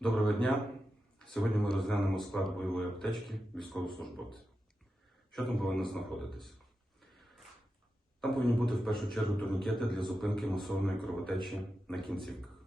Доброго дня! Сьогодні ми розглянемо склад бойової аптечки військовослужбовців. Що там повинно знаходитися? Там повинні бути в першу чергу турнікети для зупинки масовної кровотечі на кінцівках.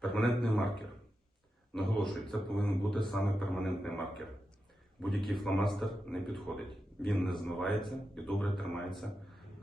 Перманентний маркер. Наголошую, це повинен бути саме перманентний маркер. Будь-який фломастер не підходить. Він не змивається і добре тримається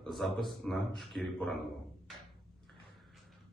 запис на шкірі пораненого.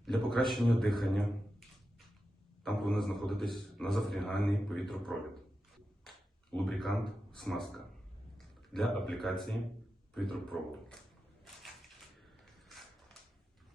Для покращення дихання там повинен знаходитись назофрігальний повітропровід, лубрикант, смазка для аплікації повітропроводу.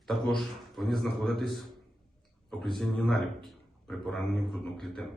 Також повинні знаходитись оклюзійні наліпки при пораненні в грудну клітину.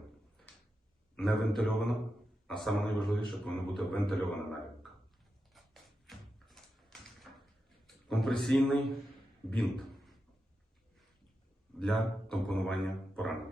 Не вентильована, а саме найважливіше повинна бути вентильована наліпка. Компресійний бінт для тампонування поранення.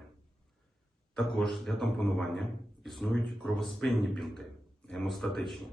Також для тампонування існують кровоспинні бінти, гемостатичні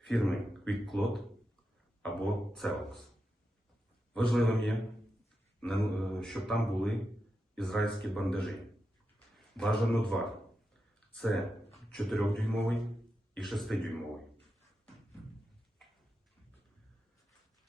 фірми QuickClot або Celox. Важливим є, щоб там були ізраїльські бандажі. Бажано два. Це 4-дюймовий і 6-дюймовий.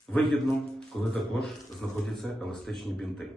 Вигідно, коли також знаходяться еластичні бінти.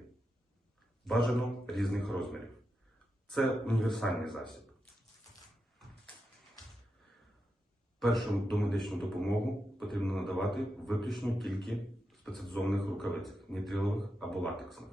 Бажано різних розмірів. Це універсальний засіб. Першу домедичну допомогу потрібно надавати виключно тільки спеціалізованих рукавицях, нітрилових або латексних.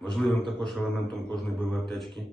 Важливим також елементом кожної бойової аптечки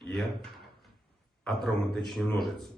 є атравматичні ножиці.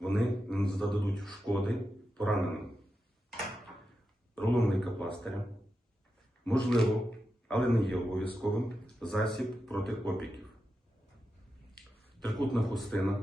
Вони не зададуть шкоди пораненим. Рулон лейкопластиря. Можливо, але не є обов'язковим засіб проти опіків. Трикутна хустина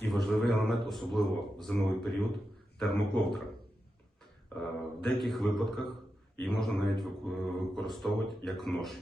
і важливий елемент, особливо в зимовий період термоковдра. Е, В деяких випадках її можна навіть використовувати як ноші.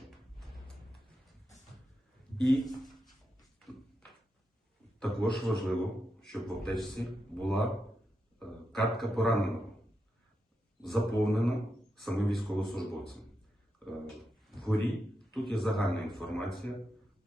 І також важливо, щоб в аптечці була е, картка пораненого, заповнена самим військовослужбовцем. Е, Вгорі тут є загальна інформація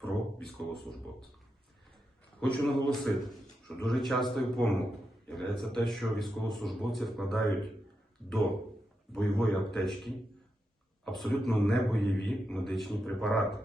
про військовослужбовця. Хочу наголосити, що дуже частою помилкою є те, що військовослужбовці вкладають до бойової аптечки абсолютно не бойові медичні препарати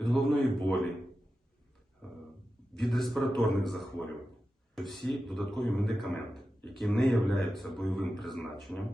від головної болі, е, від респіраторних захворювань. Всі додаткові медикаменти, які не являються бойовим призначенням,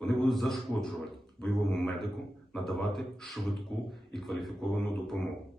вони будуть зашкоджувати бойовому медику надавати швидку і кваліфіковану допомогу.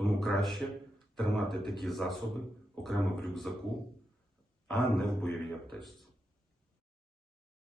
Тому краще тримати такі засоби окремо в рюкзаку, а не в бойовій аптечці.